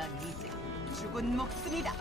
난 이제 죽은 목숨이다.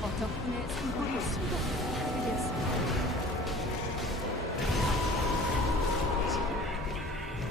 어, 덕분에 상골이 순간 하게 되었습니다.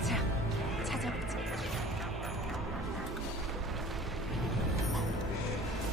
자, 찾아보자.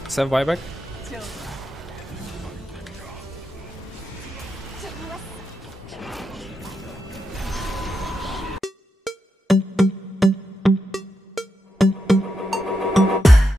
Seven buyback. 좋아. 좋았어. thank you.